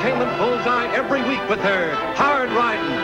entertainment bullseye every week with her hard riding.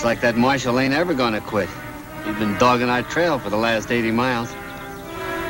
Looks like that marshal ain't ever gonna quit. He's been dogging our trail for the last 80 miles.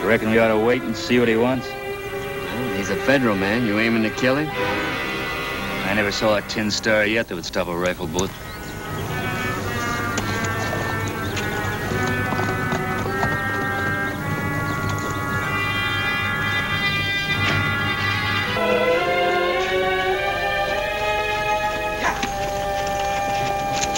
You reckon we ought to wait and see what he wants? Well, he's a federal man. You aiming to kill him? I never saw a tin star yet that would stop a rifle bullet.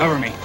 Cover me.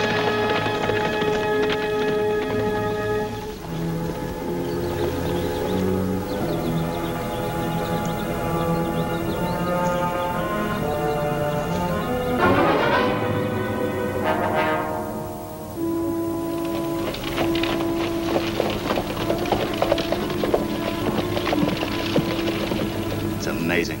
It's amazing.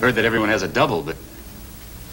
Heard that everyone has a double, but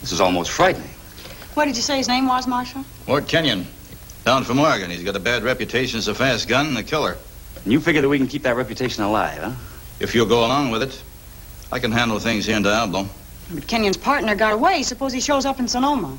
this is almost frightening. What did you say his name was, Marshal? Mort Kenyon. Down from Oregon. He's got a bad reputation as a fast gun and a killer. And you figure that we can keep that reputation alive, huh? If you'll go along with it, I can handle things here in Diablo. But Kenyon's partner got away. Suppose he shows up in Sonoma.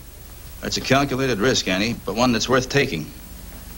That's a calculated risk, Annie, but one that's worth taking.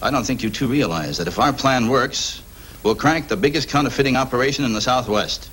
I don't think you two realize that if our plan works, we'll crank the biggest counterfeiting operation in the Southwest.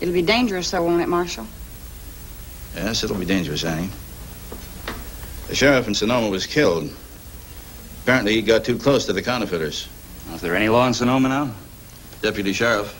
It'll be dangerous, though, won't it, Marshal? Yes, it'll be dangerous, Annie. The sheriff in Sonoma was killed. Apparently, he got too close to the counterfeiters. Is there any law in Sonoma now? Deputy sheriff.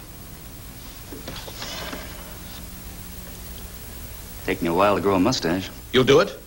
Taking me a while to grow a mustache. You'll do it?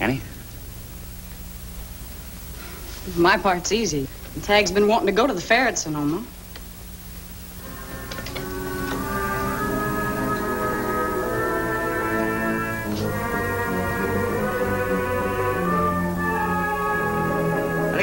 Annie? My part's easy. Tag's been wanting to go to the fair at Sonoma.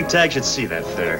Tag should see that fair.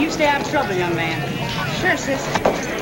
You stay out of trouble, young man. Sure, sis.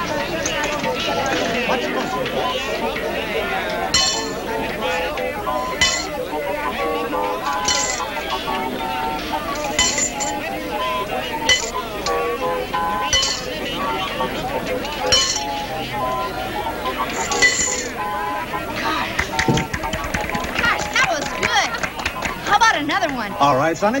All right, Sonny.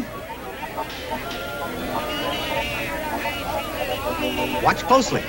Watch closely.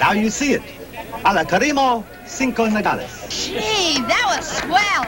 Now you see it. A la Carimo, cinco nagales. Gee, that was swell.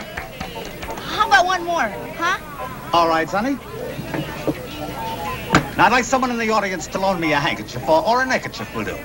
How about one more, huh? All right, Sonny. Now, I'd like someone in the audience to loan me a handkerchief or, or a neckerchief will do.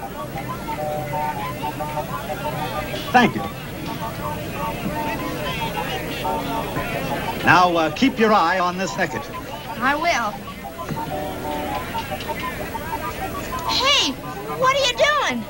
Thank you. Now, uh, keep your eye on this neckerchief. I will. Hey, what are you doing?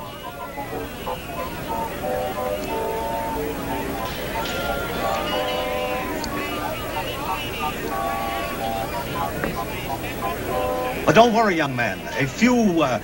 But don't worry, young man. A few uh,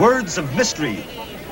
words of mystery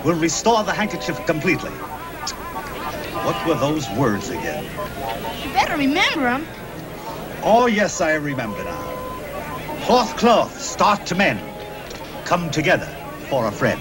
will restore the handkerchief completely. What were those words again? You better remember them. Oh, yes, I remember now. Fourth cloth, start to mend. Come together for a friend.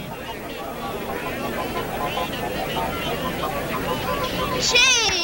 Say,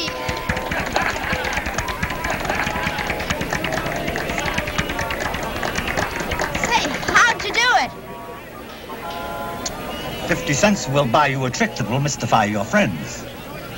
how'd you do it? 50 cents will buy you a trick that will mystify your friends.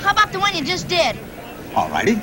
How about the one you just did? All righty.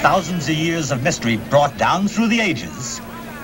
Thousands of years of mystery brought down through the ages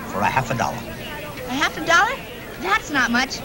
for a half a dollar. A half a dollar? That's not much.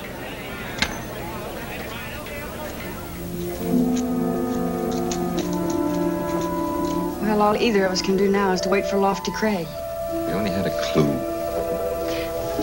Well, all either of us can do now is to wait for Lofty Craig. We only had a clue.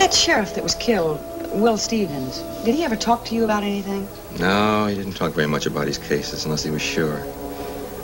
That sheriff that was killed, Will Stevens, did he ever talk to you about anything? No, he didn't talk very much about his cases unless he was sure.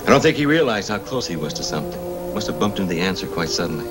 I don't think he realized how close he was to something. Must have bumped into the answer quite suddenly.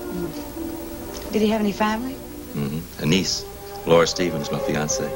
Did he have any family? Mm-hmm. A niece, Laura Stevens, my fiancée.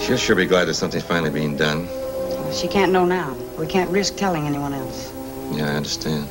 She'll sure be glad that something's finally being done. Well, she can't know now. We can't risk telling anyone else. Yeah, I understand.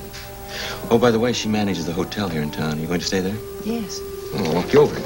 Oh, by the way, she manages the hotel here in town. Are you going to stay there? Yes. Oh, I'll walk you over.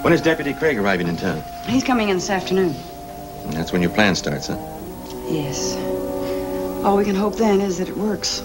When is Deputy Craig arriving in town? He's coming in this afternoon. And that's when your plan starts, huh? Yes. All we can hope then is that it works.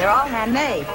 They're all handmade.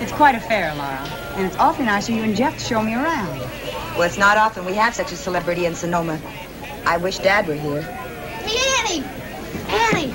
It's quite a fair, Laura. And it's awfully nice of you and Jeff to show me around. Well, it's not often we have such a celebrity in Sonoma. I wish Dad were here. Hey, Annie! Annie!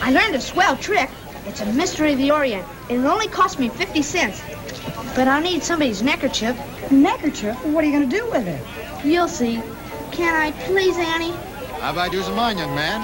I learned a swell trick. It's a mystery of the Orient. It'll only cost me 50 cents. But I'll need somebody's neckerchief. Neckerchief? What are you going to do with it? You'll see. Can I please, Annie? How about using mine, young man?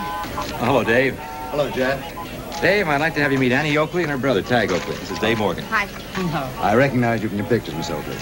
Hello, Dave. Hello, Jed. Dave, I'd like to have you meet Annie Oakley and her brother, Tag Oakley. This is Dave Morgan. Hi. Hello. I recognize you from your pictures, Miss Oakley.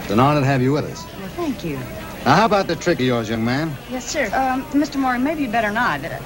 It's an honor to have you with us. Well, thank you. Now, how about the trick of yours, young man? Yes, sir. Um, Mr. Morgan, maybe you'd better not. Uh,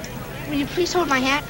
Will you please hold my hat?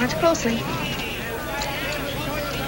Watch closely.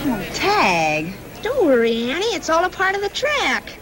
Oh, tag. Don't worry, Annie. It's all a part of the trick.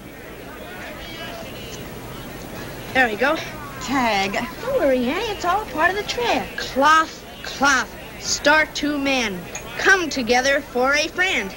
There we go. Tag. Don't worry, Annie. It's all a part of the trick. Cloth, cloth. Start two men. Come together for a friend.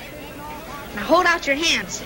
Now hold out your hands.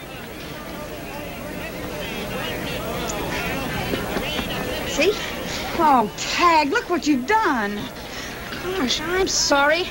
See? Oh, Tag, look what you've done. Gosh, I'm sorry.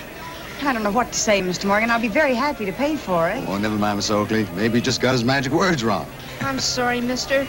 I don't know what to say, Mr. Morgan. I'll be very happy to pay for it. Oh, never mind, Miss Oakley. Maybe he just got his magic words wrong. I'm sorry, mister.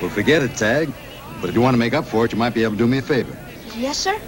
Well, forget it, Tag. But if you want to make up for it, you might be able to do me a favor. Yes, sir?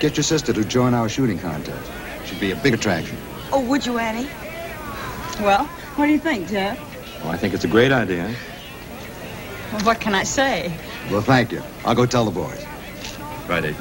Get your sister to join our shooting contest. She'd be a big attraction. Oh, would you, Annie? Well, what do you think, Jeff? Well, I think it's a great idea. Well, what can I say? Well, thank you. I'll go tell the boys. Right, Dave.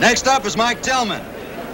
Next up is Mike Tillman.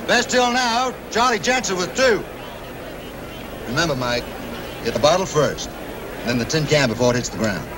Best till now, Charlie Jensen with two. Remember, Mike, hit the bottle first, then the tin can before it hits the ground.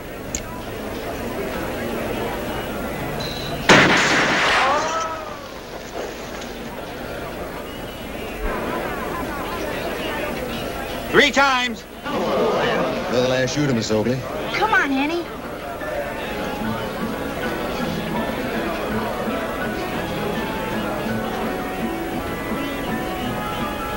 Three times. You're the last shooter, Miss Oakley. Come on, Annie.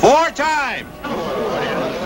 Four times.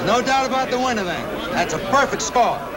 No doubt about the winner then. That's a perfect score.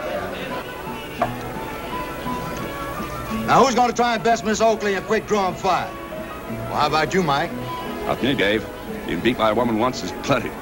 Now, who's going to try and best Miss Oakley in a quick draw and fire? Well, how about you, Mike? Up to you, Dave. Being beat by a woman once is plenty.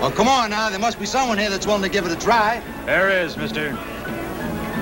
Well, come on now. There must be someone here that's willing to give it a try. There is, mister.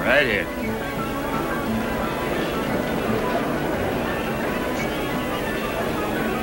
Right here.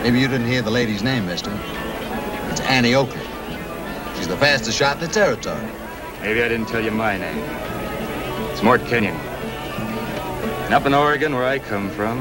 Maybe you didn't hear the lady's name, mister. It's Annie Oakley. She's the fastest shot in the territory. Maybe I didn't tell you my name. It's Mort Kenyon. And up in Oregon, where I come from,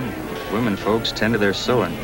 women folks tend to their sewing.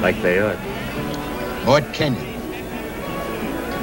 Like they ought. Mort Kenyon.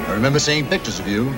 I remember seeing pictures of you.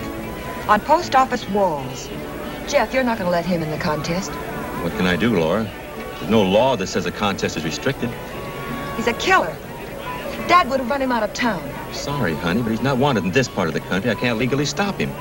On post office walls. Jeff, you're not going to let him in the contest. What can I do, Laura? There's no law that says a contest is restricted. He's a killer. Dad would have run him out of town. Sorry, honey, but he's not wanted in this part of the country. I can't legally stop him.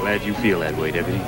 Glad you feel that way, Deputy.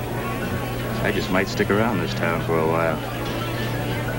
I just might stick around this town for a while.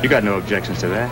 You got no objections to that?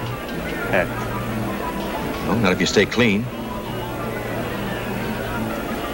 Have you? Well, not if you stay clean.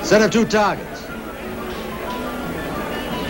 Set up two targets.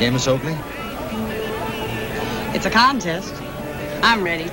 Game, Miss Oakley? It's a contest. I'm ready.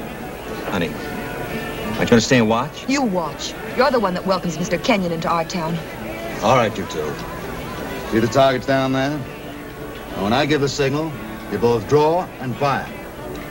Honey, aren't you going to stay and watch? You watch. You're the one that welcomes Mr. Kenyon into our town. All right, you two. See the targets down there? And when I give the signal, you both draw and fire.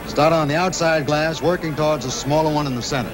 Start on the outside glass, working towards the smaller one in the center.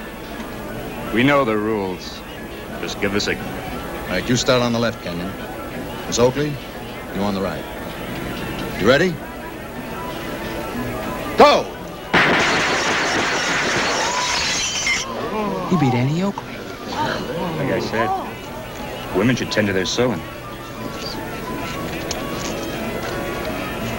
We know the rules. Just give the signal. All right, you start on the left, Kenyon. Miss Oakley, you on the right. You ready? Go! He beat Annie Oakley. Like I said, women should tend to their sewing.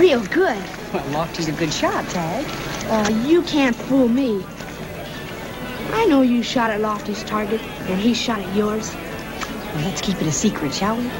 Real good. Well, Lofty's a good shot, Tag. Oh, uh, you can't fool me. I know you shot at Lofty's target, and he shot at yours. Well, let's keep it a secret, shall we?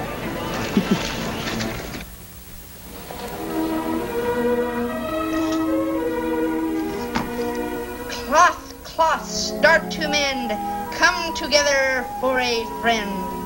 Cloth, cloth, start to mend. Come together for a friend.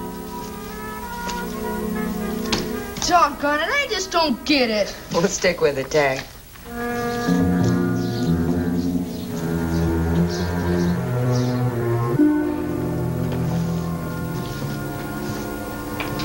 Doggone it, I just don't get it. We'll stick with it, Tag.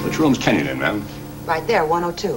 Which room's Kenyon in, ma'am? Right there, 102.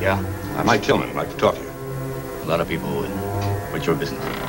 Yeah? I'm Mike Tillman. I'd like to talk to you. A lot of people would. What's your business?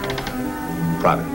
Private.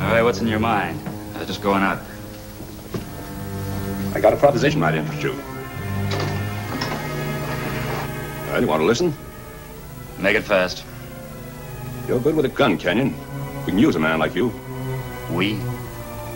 All right, what's in your mind? I was just going out. I got a proposition might interest you. Well, you want to listen? Make it fast. You're good with a gun, Kenyon. We can use a man like you. We?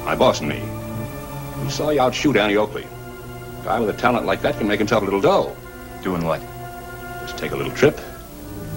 My boss and me. We saw you outshoot Annie Oakley. A guy with a talent like that can make himself a little dough. Doing what? Let's take a little trip.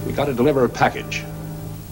We got to deliver a package.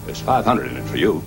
There's 500 in it for you.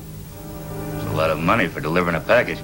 It's a lot of money for delivering a package.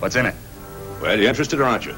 What's in it? Well, you interested or aren't you?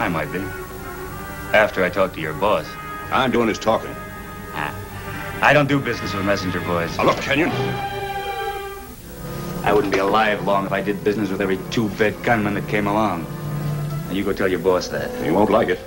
I might be. After I talk to your boss. I'm doing his talking. I don't do business with messenger boys. Now, look, Kenyon. I wouldn't be alive long if I did business with every two-bit gunman that came along. Now, you go tell your boss that. He won't like it.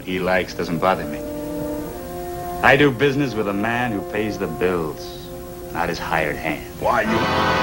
What he likes doesn't bother me. I do business with a man who pays the bills, not his hired hand. Why, you...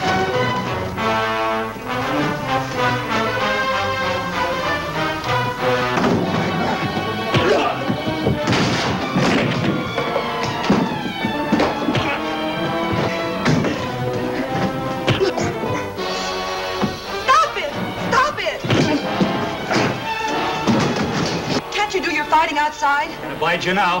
outside? Gonna bite you now.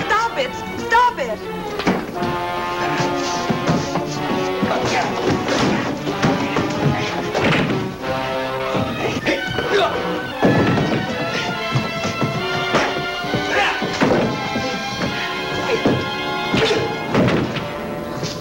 Stop it! Stop it!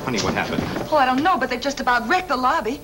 Honey, what happened? Oh, I don't know, but they've just about wrecked the lobby.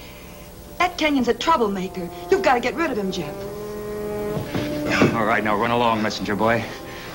That Kenyon's a troublemaker. You've got to get rid of him, Jeff. All right, now run along, messenger boy.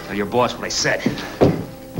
Tell your boss what I said.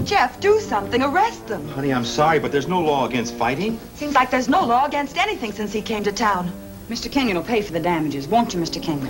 Jeff, do something. Arrest them. Honey, I'm sorry, but there's no law against fighting. Seems like there's no law against anything since he came to town. Mr. Kenyon will pay for the damages, won't you, Mr. Kenyon?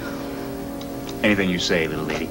Anything you say, little lady.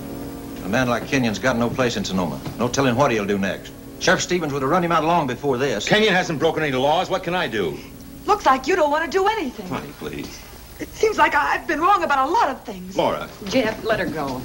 A man like Kenyon's got no place in Sonoma. No telling what he'll do next. Sheriff Stevens would have run him out long before this. Kenyon hasn't broken any laws. What can I do? Looks like you don't want to do anything. Honey, please. It seems like I've been wrong about a lot of things. Laura. Jeff, let her go.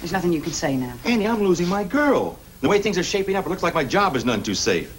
There's nothing you can say now. Annie, I'm losing my girl. The way things are shaping up, it looks like my job is none too safe.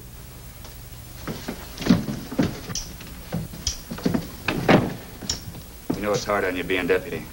You know it's hard on you being deputy.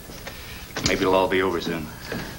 Maybe it'll all be over soon.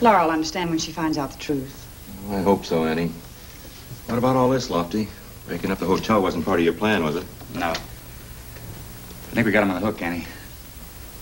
Laura will understand when she finds out the truth. I hope so, Annie. What about all this, Lofty? Breaking up the hotel wasn't part of your plan, was it? No. I think we got him on the hook, Annie.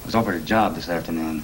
I was offered a job this afternoon.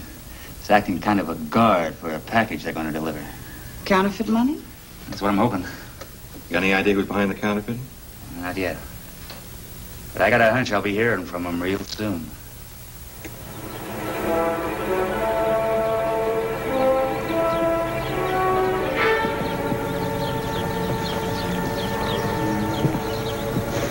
It's acting kind of a guard for a package they're going to deliver. Counterfeit money? That's what I'm hoping. You got any idea who's behind the counterfeit? Not yet. But I got a hunch I'll be hearing from him real soon.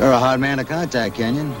You're a hard man to contact, Kenyon.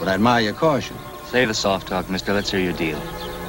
But I admire your caution. Save the soft talk, mister. Let's hear your deal.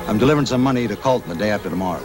I'm delivering some money to Colton the day after tomorrow.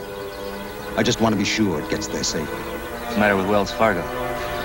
I just want to be sure it gets there safely. What's the matter with Wells Fargo?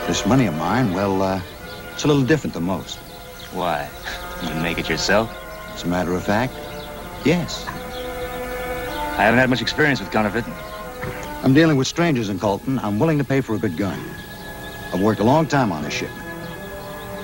This money of mine, well, uh, it's a little different than most. Why? You make it yourself? As a matter of fact, yes. I haven't had much experience with counterfeiting. I'm dealing with strangers in Colton. I'm willing to pay for a good gun. I've worked a long time on this shipment.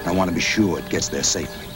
I want to be sure it gets there safely.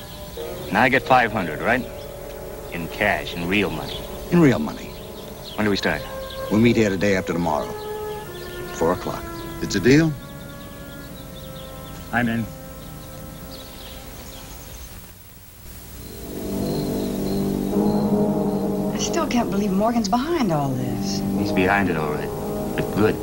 And I get 500, right? In cash, in real money. In real money. When do we start? We'll meet here today after tomorrow. Four o'clock. It's a deal? I'm in. I still can't believe Morgan's behind all this. He's behind it all right. But good.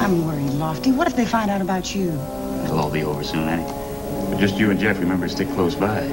I'm worried, Lofty. What if they find out about you? It'll all be over soon, Annie. But just you and Jeff remember to stick close by.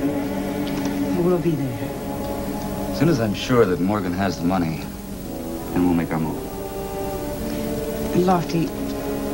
We'll be there. As soon as I'm sure that Morgan has the money, then we'll make our move. Lofty,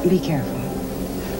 be careful.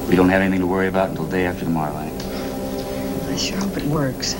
We don't have anything to worry about until day after tomorrow, Annie. I sure hope it works.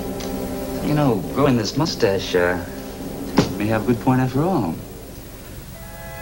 You know, growing this mustache, uh, may have a good point after all.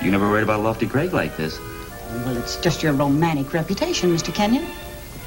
You never worried about Lofty Craig like this. Well, it's just your romantic reputation, Mr. Kenyon.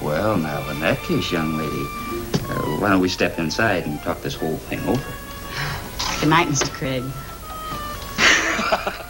Well, now, in that case, young lady, uh, why don't we step inside and talk this whole thing over? Good night, Mr. Craig.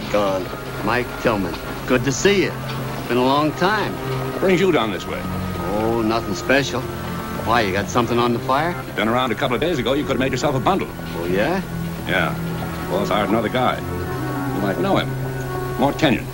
doggone. Mike Tillman, good to see you. Been a long time. Brings you down this way. Oh, nothing special. Why, you got something on the fire? Been around a couple of days ago, you could have made yourself a bundle. Oh, yeah? Yeah. Boss hired another guy. You might know him. Mort Kenyon.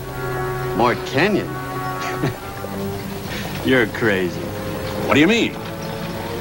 Mort Kenyon? You're crazy. What do you mean?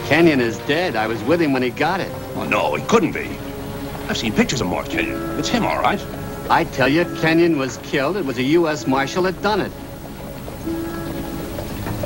Kenyon is dead. I was with him when he got it. Oh, no, he couldn't be. I've seen pictures of Mort Kenyon. It's him, all right. I tell you, Kenyon was killed. It was a U.S. Marshal that done it.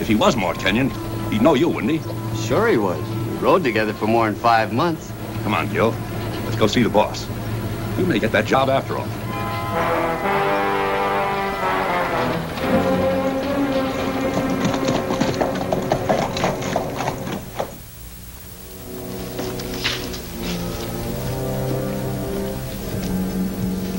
If he was Mort Kenyon, he'd know you, wouldn't he? Sure he was. We rode together for more than five months. Come on, Gil. Let's go see the boss. You may get that job after all.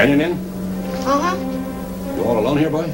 Kenyon in? Uh-huh. You all alone here, boy?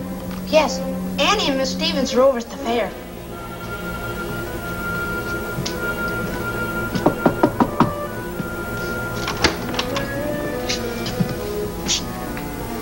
Yes. Annie and Miss Stevens are over at the fair.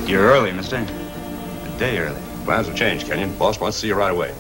You're early, mister. A day early. Plans have changed, Kenyon. Boss wants to see you right away.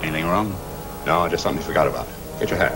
Anything wrong? No, just something you forgot about. Get your hat.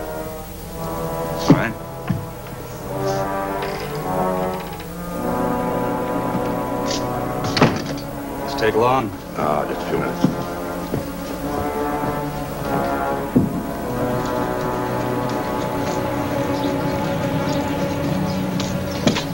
Take long. Ah, just a few minutes.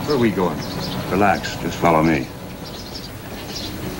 Where are we going? Relax. Just follow me.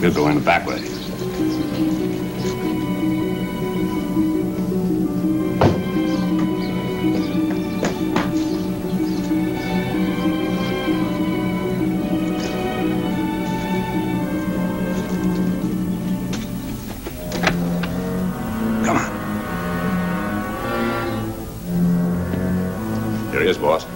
We'll go in the back way.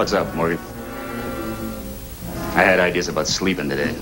What's up, Morgan? I had ideas about sleeping today.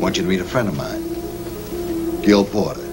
want you to meet a friend of mine, Gil Porter.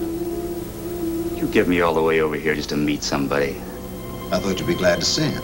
You get me all the way over here just to meet somebody. I thought you'd be glad to see him.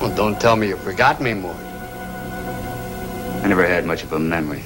Well, don't tell me you forgot me, Mort. I never had much of a memory.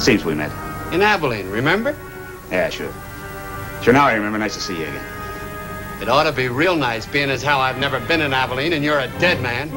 Seems we met. In Abilene, remember? Yeah, sure. Sure, now I remember. Nice to see you again. It ought to be real nice, being as how I've never been in Abilene and you're a dead man.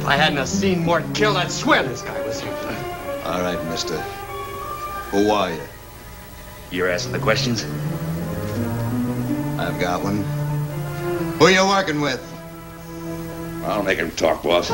If I hadn't have seen Mort killed, I'd swear this guy was here. All right, mister. Who are you? You're asking the questions? I've got one. Who are you working with? I'll make him talk, boss.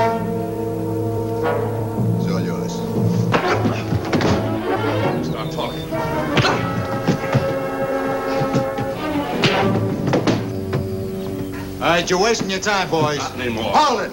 Right, you're wasting your time, boys. Not anymore. Hold it!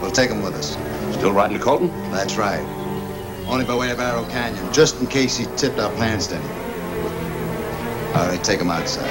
We'll take him with us. Still riding to Colton? That's right. Only by way of Arrow Canyon, just in case he tipped our plans to anyone. All right, take him outside.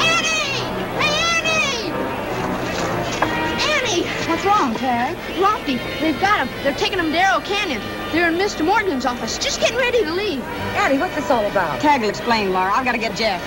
Annie! Hey, Annie! Annie! What's wrong, Tag? Lofty, they've got him. They're taking him to Arrow Canyon. They're in Mr. Morgan's office, just getting ready to leave. Annie, what's this all about? Tag will explain, Laura. I've got to get Jeff.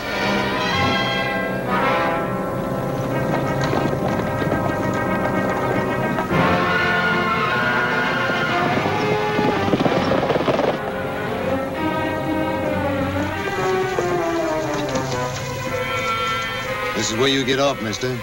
This is where you get off, mister. You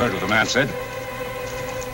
heard what the man said.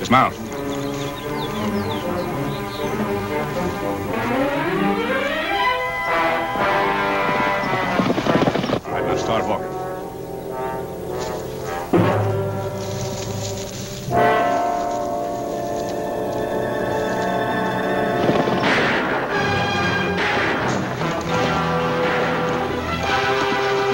Dismount. Start walking.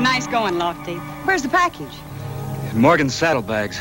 Nice going, Lofty. Where's the package? Morgan saddlebags.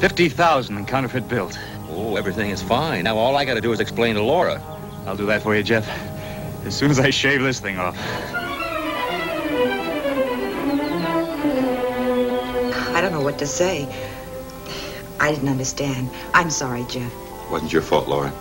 50,000 in counterfeit built. Oh, everything is fine. Now all I got to do is explain to Laura. I'll do that for you, Jeff. As soon as I shave this thing off. I don't know what to say. I didn't understand. I'm sorry, Jeff. Wasn't your fault, Laura.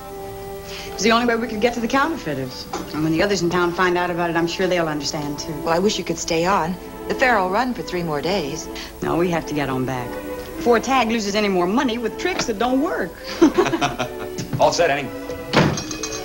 It was the only way we could get to the counterfeiters. And when the others in town find out about it, I'm sure they'll understand, too. Well, I wish you could stay on. The fair will run for three more days. No, we have to get on back. Before Tag loses any more money with tricks that don't work. All set, Annie.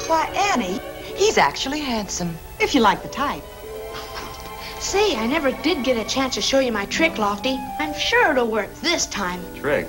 Why, Annie, he's actually handsome. If you like the type. Say, I never did get a chance to show you my trick, Lofty. I'm sure it'll work this time. Trick?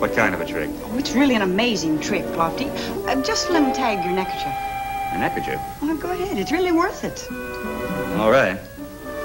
What kind of a trick? Oh, it's really an amazing trick, Lofty. Uh, just let him tag your neckerchief. A neckerchief. Oh, go ahead. It's really worth it. All right.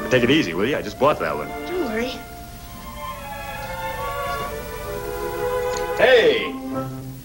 But take it easy, will you? I just bought that one.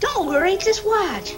Don't worry, just watch.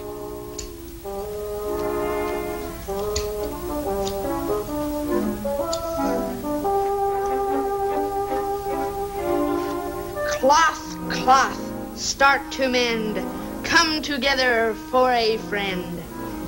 Cloth, cloth, start to mend. Come together for a friend.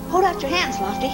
Hold out your hands, Lofty.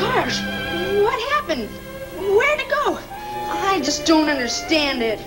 Gosh, what happened? I just don't understand it.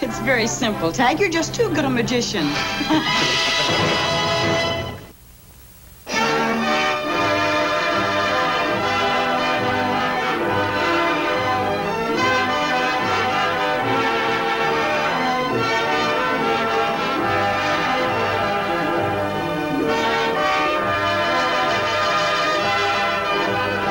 It's very simple, Tag. You're just too good a magician.